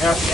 Nějaký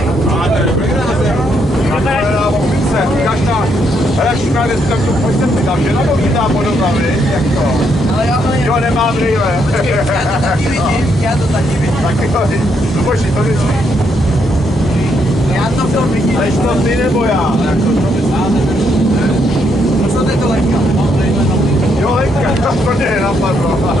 Rafa, Rafa.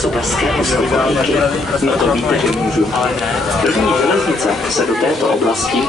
Suezského slivoníky. No to víte, že můžu. První železnice se do této oblasti